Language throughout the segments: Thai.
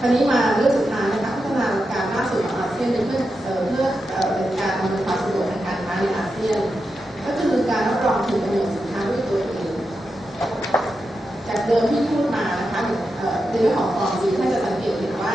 คราวนี้มาเรื่องสุดท้ายนะคะพัฒนาการล่าสุดของอาเซียนเพื่อเพื่อเป็นการอำนวยความสะดวกทางการค้าในอาเซียน ก็คือการรับรองถึงกำเนิดสินค้าด้วยตัวเองจากเดิมที่พูดมานะคะในเรื่องของฟอร์มดีท่านจะสังเกตเห็นว่า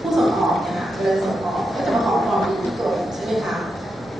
ผู้ส่งออกเนี่ยนะเวลาส่งออกก็จะมาขอฟอร์มดีที่ตัวเองใช่ไหมคะ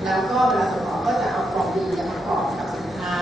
แล้วก็เวลาส่งออกก็จะเอาฟอร์มดีมาประกอบกับสินค้า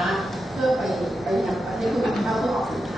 เพื่อไปไปยังประเทศผู้นำเข้าเพื่อออกสินค้า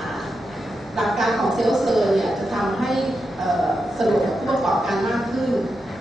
หลักการของเซลล์เซอร์เนี่ยจะทำให้สะดวกกับผู้ประกอบการมากขึ้น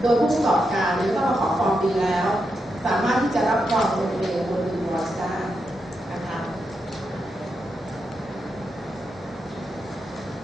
โดยผู้ประกอบการนี่ยต้องมาขอฟอร์มดีแล้ว สามารถที่จะรับรองตัวเองบนอินวอสได้นะคะ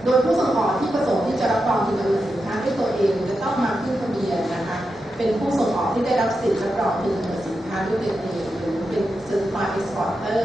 โดยผู้ส่งออกที่ประสงค์ที่จะรับรองถึงกำเนิดสินค้าด้วยตัวเองจะต้องมาขึ้นทะเบียนนะคะเป็นผู้ส่งออกที่ได้รับสิทธิ์รับรองถึงกำเนิดสินค้าด้วยตัวเองหรือเป็น Certified Exporter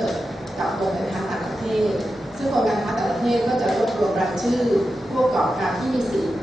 กับกรมการค้าต่างประเทศซึ่งกรมการค้าต่าง เทศก็จะรวบรวมรายชื่อผู้ประกอบการที่มีสิทธิ์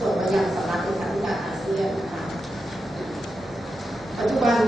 ส่งมายังสำนักเลขาธิการอาเซียนนะคะปัจจุบัน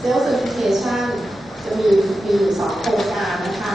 Self Certification จะมีมีอยู่สองโครงการนะคะ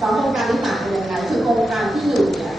สองโครงการที่ต่างกันยังไงคือโครงการที่หนึ่งเนี่ย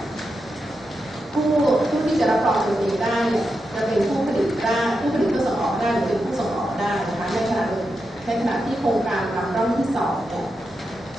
ผู้ผู้ที่จะรับรองตัวเองได้เนี่ยจะเป็นผู้ผลิตได้ผู้ผลิตเพื่อส่งออกได้หรือเป็นผู้ส่งออกได้นะคะในขณะเดียวในขณะที่โครงการลำร่องที่สองเนี่ย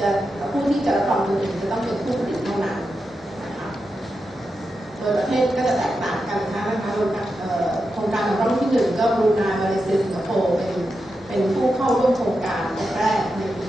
จะผู้ที่จะรับรองตัวเองจะต้องเป็นผู้ผลิตเท่านั้นนะคะโดยประเทศก็จะแตกต่างกันนะคะนะคะโครงการของเราที่หนึ่งก็บรูไนมาเลเซียสิงคโปร์เป็นเป็นผู้เข้าร่วมโครงการแรกในปี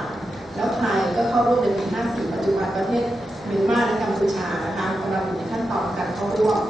53 แล้วไทยก็เข้าร่วมในปี 54 ปัจจุบันประเทศเมียนมาและกัมพูชานะคะกำลังอยู่ในขั้นตอนการเข้าร่วม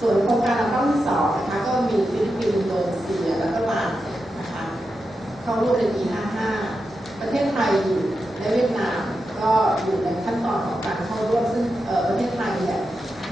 ส่วนโครงการลำดับที่สองนะคะก็มีฟิลิปปินส์อินโดนีเซียแล้วก็ลาวนะคะเข้าร่วมในปี 55 ประเทศไทยและเวียดนามก็อยู่ในขั้นตอนของการเข้าร่วมซึ่งประเทศไทยเนี่ย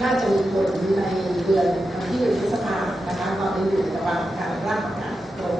น่าจะมีผลในเดือนวันที่หนึ่งพฤษภาคมนะคะตอนนี้อยู่ในระหว่างการร่างประกาศลง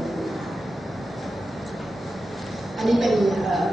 อันนี้เป็น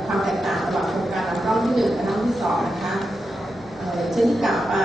ความแตกต่างระหว่างโครงการลำร่องที่หนึ่งกับลำร่องที่สองนะคะเช่นที่กล่าวไป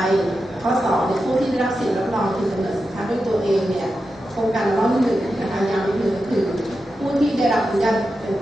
ข้อสองในผู้ที่ได้รับสิทธิ์รับรองคือกำเนิดสินค้าด้วยตัวเองเนี่ยโครงการลำร่องที่หนึ่งนะคะย้ำอีกทีก็คือผู้ที่ได้รับอนุญาตเป็น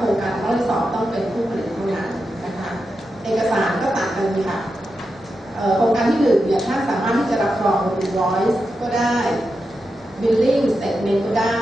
โครงการลำร่อที่สองต้องเป็นผู้ผลิตเท่านั้นนะคะเอกสารก็ต่างกันค่ะโครงการที่หนึ่งเนี่ยถ้านสามารถที่จะรับรองเป็น voice ก็ได้ billing statement ก็ได้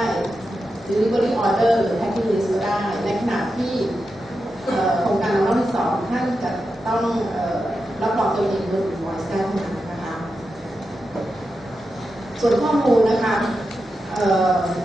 delivery order หรือ packing list ก็ได้ ในขณะที่โครงการรอบที่สองท่านจะต้องรับรองตัวเองบน invoice ได้เท่านั้นนะคะส่วนข้อมูลนะคะ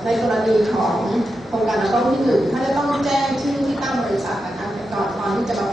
ในกรณีของ โครงการเราต้องที่หนึ่งท่านจะต้องแจ้งชื่อที่ตั้งบริษัทนะคะก่อนตอนที่จะมา